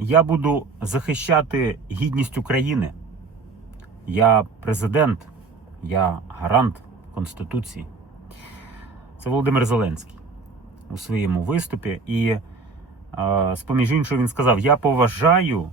я буду захищати гідність України. Я президент, я гарант Конституції. Це Володимир Зеленський у своєму виступі. І, е, з поміж іншого, він сказав: Я поважаю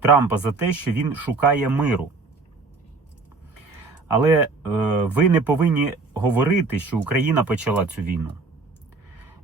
Трампа за те, що він шукає миру. Але е, ви не повинні говорити, що Україна почала цю війну.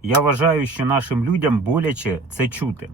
Я вважаю, що нашим людям боляче це чути.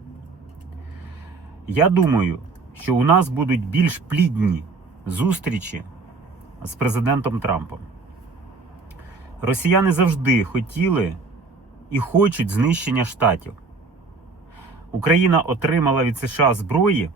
Я думаю, що у нас будуть більш плідні зустрічі з президентом Трампом. Росіяни завжди хотіли і хочуть знищення штатів. Україна отримала від США зброї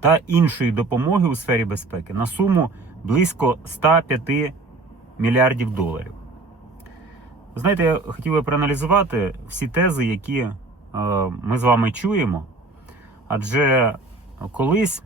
та іншої допомоги у сфері безпеки на суму близько 105 мільярдів доларів. Знаєте, я хотів би проаналізувати всі тези, які е, ми з вами чуємо. Адже колись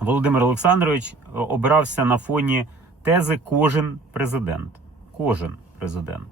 Володимир Олександрович обирався на фоні тези кожен президент. Кожен президент.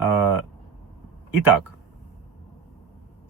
Е, і так,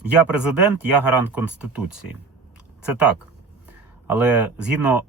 я президент, я гарант Конституції. Це так. Але згідно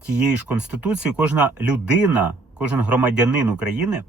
тієї ж Конституції, кожна людина, кожен громадянин України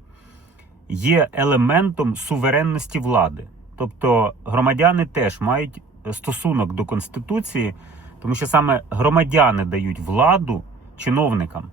є елементом суверенності влади. Тобто громадяни теж мають стосунок до Конституції, тому що саме громадяни дають владу чиновникам.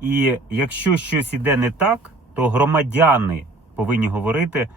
І якщо щось іде не так, то громадяни повинні говорити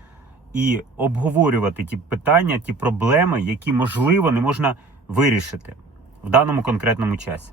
і обговорювати ті питання, ті проблеми, які можливо не можна вирішити в даному конкретному часі.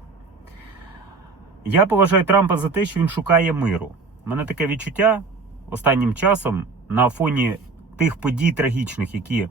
Я поважаю Трампа за те, що він шукає миру. У мене таке відчуття останнім часом на фоні тих подій трагічних, які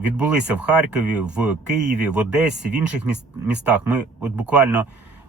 відбулися в Харкові, в Києві, в Одесі, в інших містах. Ми от буквально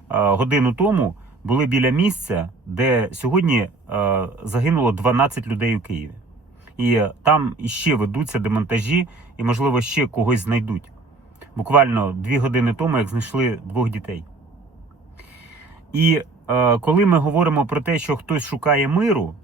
годину тому були біля місця, де сьогодні загинуло 12 людей у Києві. І там іще ведуться демонтажі, і, можливо, ще когось знайдуть. Буквально дві години тому, як знайшли двох дітей. І е, коли ми говоримо про те, що хтось шукає миру,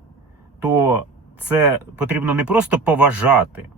то це потрібно не просто поважати,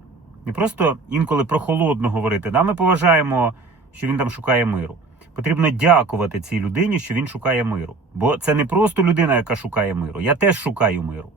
не просто інколи прохолодно говорити. Да, ми поважаємо, що він там шукає миру. Потрібно дякувати цій людині, що він шукає миру. Бо це не просто людина, яка шукає миру. Я теж шукаю миру.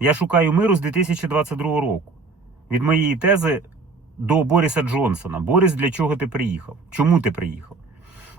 Я шукаю миру з 2022 року. Від моєї тези до Боріса Джонсона. Борис, для чого ти приїхав? Чому ти приїхав?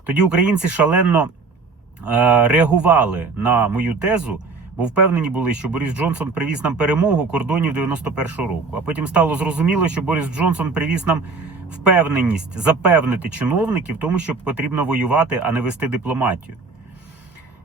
Тоді українці шалено е, реагували на мою тезу, бо впевнені були, що Борис Джонсон привіз нам перемогу кордонів 91-го року. А потім стало зрозуміло, що Борис Джонсон привіз нам впевненість запевнити чиновників в тому, що потрібно воювати, а не вести дипломатію.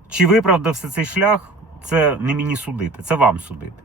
Чи виправдався цей шлях? Це не мені судити, це вам судити.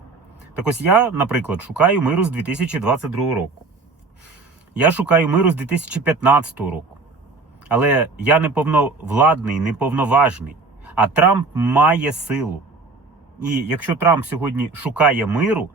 Так ось я, наприклад, шукаю миру з 2022 року. Я шукаю миру з 2015 року. Але я не повновладний, не повноважний. А Трамп має силу. І якщо Трамп сьогодні шукає миру,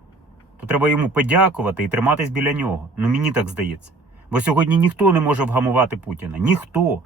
то треба йому подякувати і триматись біля нього. Ну мені так здається. Бо сьогодні ніхто не може вгамувати Путіна. Ніхто.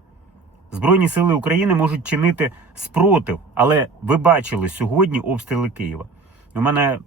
Збройні сили України можуть чинити спротив, але ви бачили сьогодні обстріли Києва. У мене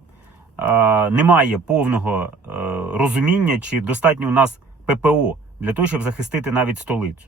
е, немає повного е, розуміння, чи достатньо у нас ППО для того, щоб захистити навіть столицю.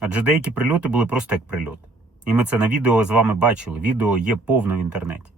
Адже деякі прильоти були просто як прильот. І ми це на відео з вами бачили. Відео є повно в інтернеті.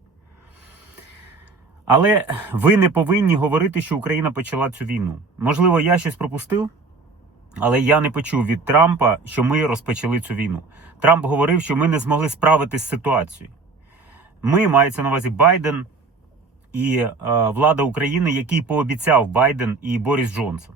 Але ви не повинні говорити, що Україна почала цю війну. Можливо, я щось пропустив, але я не почув від Трампа, що ми розпочали цю війну. Трамп говорив, що ми не змогли справитись з ситуацією. Ми мається на увазі Байден і е, влада України, який пообіцяв Байден і Борис Джонсон.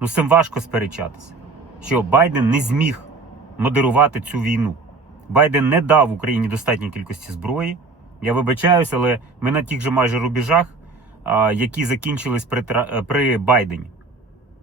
Ну, з цим важко сперечатися, що Байден не зміг модерувати цю війну. Байден не дав Україні достатньої кількості зброї. Я вибачаюсь, але ми на тих же майже рубежах, які закінчились при, е, при Байдені.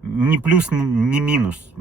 Ні плюс, ні- мінус.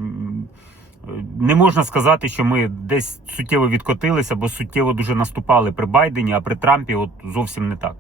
Не можна сказати, що ми десь суттєво відкотилися, бо суттєво дуже наступали при Байдені, а при Трампі от зовсім не так.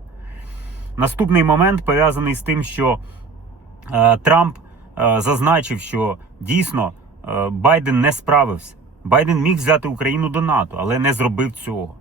Наступний момент пов'язаний з тим, що е, Трамп е, зазначив, що дійсно е, Байден не справився. Байден міг взяти Україну до НАТО, але не зробив цього.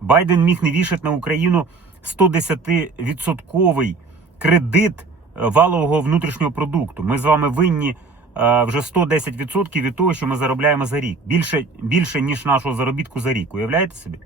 Байден міг не вішати на Україну 110% кредит валового внутрішнього продукту. Ми з вами винні е, вже 110% від того, що ми заробляємо за рік. Більше, більше ніж нашого заробітку за рік. Уявляєте собі?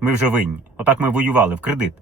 Ми вже винні. Отак ми воювали в кредит.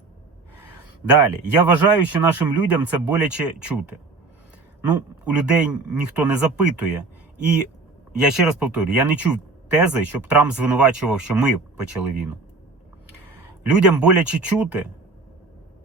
Далі, я вважаю, що нашим людям це боляче чути. Ну, у людей ніхто не запитує. І я ще раз повторю: я не чув тези, щоб Трамп звинувачував, що ми почали війну. Людям боляче чути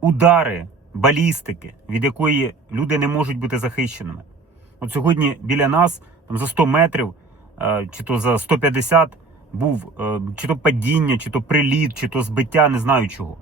удари, балістики, від якої люди не можуть бути захищеними. От сьогодні біля нас, там за 100 метрів, е, чи то за 150 був е, чи то падіння, чи то приліт, чи то збиття, не знаю чого.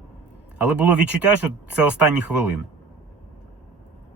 Але було відчуття, що це останні хвилини.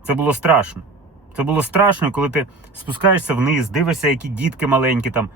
Це було страшно. Це було страшно, коли ти спускаєшся вниз, дивишся, які дітки маленькі там,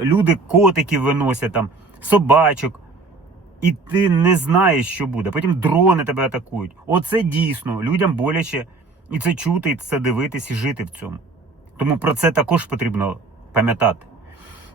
люди котиків виносять там, собачок. І ти не знаєш, що буде. Потім дрони тебе атакують. Оце дійсно людям боляче і це чути, і це дивитись, і жити в цьому. Тому про це також потрібно пам'ятати.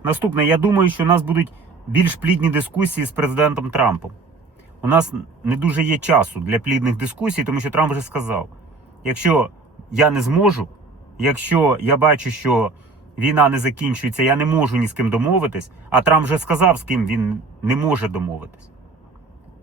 Наступне, я думаю, що у нас будуть більш плідні дискусії з президентом Трампом. У нас не дуже є часу для плідних дискусій, тому що Трамп вже сказав: якщо я не зможу, якщо я бачу, що війна не закінчується, я не можу ні з ким домовитись, а Трамп вже сказав, з ким він не може домовитись.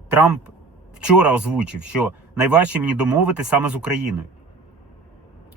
Трамп вчора озвучив, що найважче мені домовитись саме з Україною,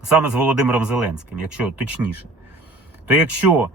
саме з Володимиром Зеленським, якщо точніше. То якщо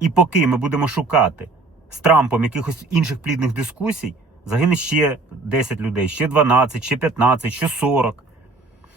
і поки ми будемо шукати з Трампом якихось інших плідних дискусій, загине ще 10 людей, ще 12, ще 15, ще 40,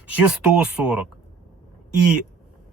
ще 140. І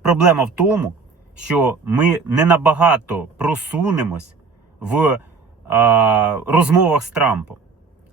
проблема в тому, що ми не набагато просунемось в а, розмовах з Трампом.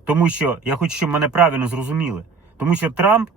Тому що я хочу, щоб мене правильно зрозуміли. Тому що Трамп,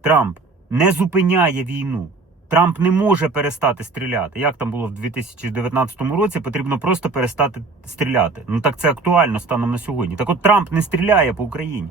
Трамп не зупиняє війну. Трамп не може перестати стріляти. Як там було в 2019 році, потрібно просто перестати стріляти. Ну так це актуально станом на сьогодні. Так от Трамп не стріляє по Україні,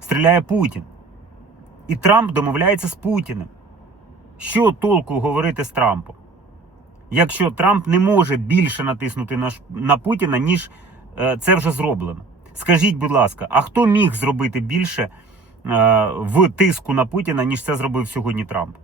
стріляє Путін. І Трамп домовляється з Путіним. Що толку говорити з Трампом? Якщо Трамп не може більше натиснути на, на Путіна, ніж е, це вже зроблено. Скажіть, будь ласка, а хто міг зробити більше е, в тиску на Путіна, ніж це зробив сьогодні Трамп?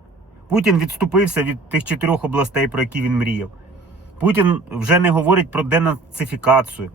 Путін відступився від тих чотирьох областей, про які він мріяв. Путін вже не говорить про денацифікацію,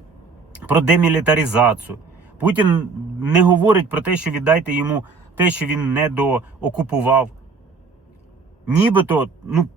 про демілітаризацію. Путін не говорить про те, що віддайте йому те, що він не доокупував. Нібито, ну,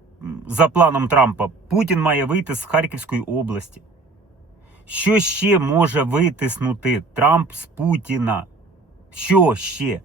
за планом Трампа, Путін має вийти з Харківської області. Що ще може витиснути Трамп з Путіна? Що ще?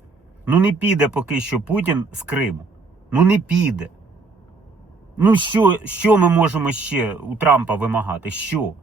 Ну не піде поки що Путін з Криму. Ну не піде. Ну що, що ми можемо ще у Трампа вимагати? Що?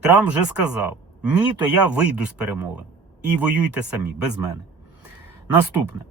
Трамп вже сказав: ні, то я вийду з перемовин. І воюйте самі, без мене. Наступне.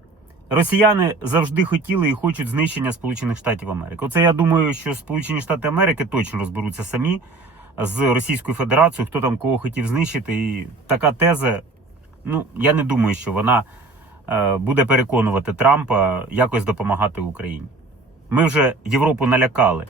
Росіяни завжди хотіли і хочуть знищення Сполучених Штатів Америки. Оце я думаю, що Сполучені Штати Америки точно розберуться самі з Російською Федерацією, хто там кого хотів знищити. І така теза, ну я не думаю, що вона е, буде переконувати Трампа якось допомагати Україні. Ми вже Європу налякали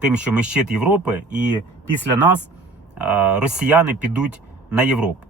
тим, що ми щит Європи, і після нас е, росіяни підуть на Європу.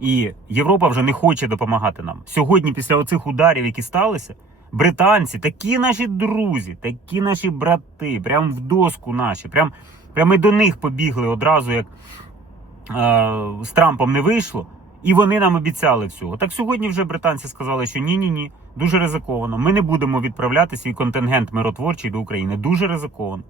І Європа вже не хоче допомагати нам. Сьогодні, після оцих ударів, які сталися, британці, такі наші друзі, такі наші брати, прям в доску наші, прям, прям ми до них побігли одразу, як е, з Трампом не вийшло. І вони нам обіцяли всього. Так сьогодні вже британці сказали, що ні, ні, ні, дуже ризиковано. Ми не будемо відправляти свій контингент миротворчий до України. Дуже ризиковано.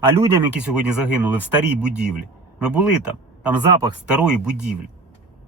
А людям, які сьогодні загинули в старій будівлі, ми були там, там запах старої будівлі.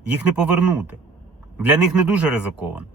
Їх не повернути. Для них не дуже ризиковано.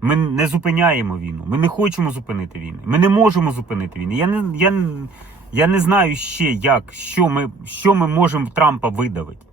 Ми не зупиняємо війну. Ми не хочемо зупинити війну. Ми не можемо зупинити війну. Я не, я, я не знаю ще, як, що ми, що ми можемо Трампа видавити,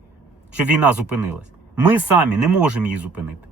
щоб війна зупинилась. Ми самі не можемо її зупинити.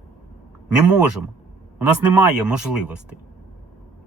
Не можемо. У нас немає можливостей.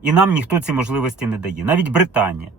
І нам ніхто ці можливості не дає. Навіть Британія,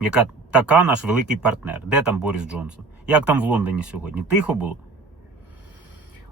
яка така наш великий партнер. Де там Борис Джонсон? Як там в Лондоні сьогодні? Тихо було?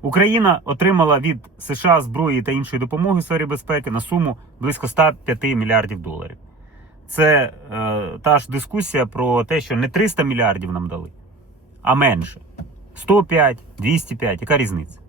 Україна отримала від США зброї та іншої допомоги в сфері безпеки на суму близько 105 мільярдів доларів. Це е, та ж дискусія про те, що не 300 мільярдів нам дали, а менше. 105, 205. Яка різниця?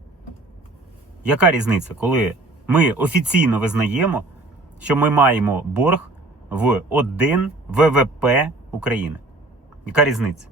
Яка різниця, коли ми офіційно визнаємо, що ми маємо борг в 1 ВВП України. Яка різниця?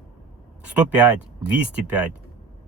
105, 205.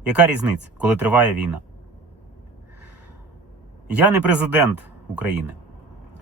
Яка різниця, коли триває війна? Я не президент України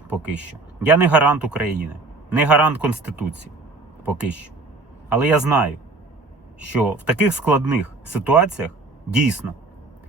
поки що. Я не гарант України, не гарант Конституції поки що. Але я знаю, що в таких складних ситуаціях дійсно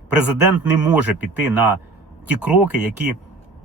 президент не може піти на ті кроки, які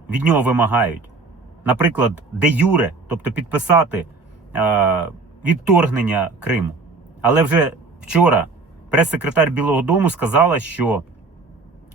від нього вимагають. Наприклад, де юре, тобто підписати е, відторгнення Криму. Але вже вчора прес-секретар Білого Дому сказала, що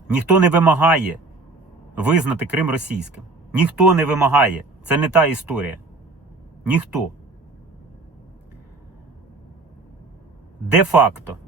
ніхто не вимагає визнати Крим російським. Ніхто не вимагає. Це не та історія. Ніхто. Де-факто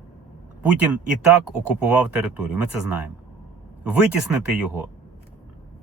Путін і так окупував територію. Ми це знаємо. Витіснити його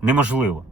неможливо.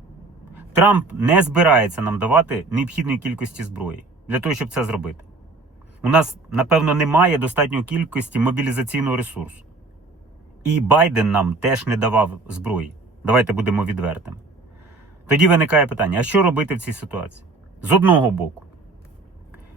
Трамп не збирається нам давати необхідної кількості зброї для того, щоб це зробити. У нас, напевно, немає достатньої кількості мобілізаційного ресурсу. І Байден нам теж не давав зброї. Давайте будемо відвертими. Тоді виникає питання: а що робити в цій ситуації? З одного боку,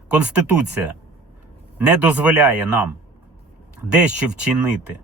Конституція не дозволяє нам дещо вчинити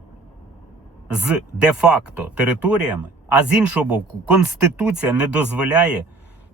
з де-факто територіями, а з іншого боку, Конституція не дозволяє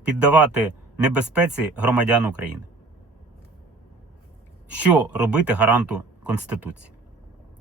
піддавати небезпеці громадян України. Що робити гаранту Конституції?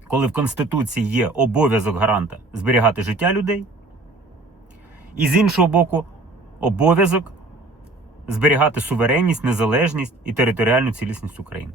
Коли в Конституції є обов'язок гаранта зберігати життя людей, і з іншого боку, обов'язок зберігати суверенність, незалежність і територіальну цілісність України.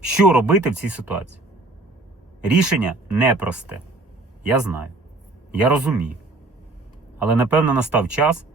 Що робити в цій ситуації? Рішення непросте. Я знаю. Я розумію. Але напевно настав час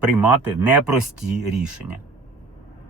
приймати непрості рішення.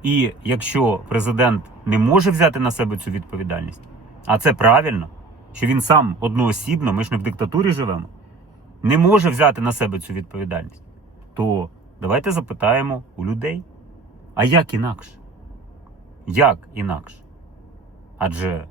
І якщо президент не може взяти на себе цю відповідальність, а це правильно, що він сам одноосібно, ми ж не в диктатурі живемо, не може взяти на себе цю відповідальність, то давайте запитаємо у людей. А як інакше? Як інакше? Адже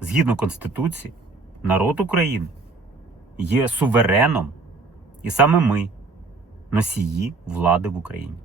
згідно Конституції, народ України є сувереном, і саме ми носії влади в Україні.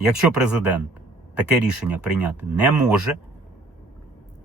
Якщо президент таке рішення прийняти не може,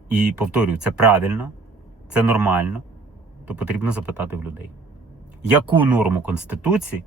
і повторюю, це правильно, це нормально, то потрібно запитати в людей, яку норму Конституції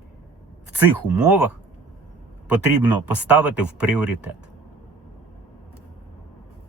в цих умовах потрібно поставити в пріоритет.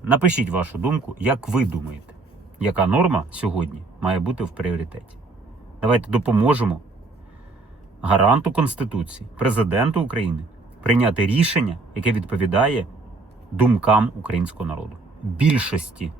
Напишіть вашу думку, як ви думаєте, яка норма сьогодні має бути в пріоритеті. Давайте допоможемо гаранту Конституції, президенту України прийняти рішення, яке відповідає думкам українського народу, більшості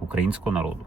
українського народу.